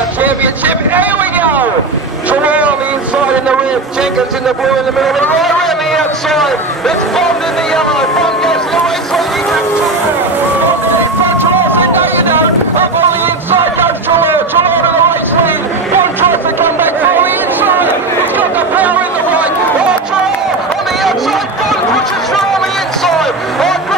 World Championship. Here we go. Treloar the inside in the rim. Jenkins in the blue in the middle. And right around the outside. It's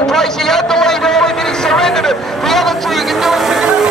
fucking had to lay down and he surrendered it. The other two, you can do it together.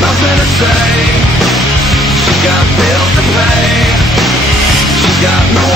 Nothing to say She's got bills to pay She's got no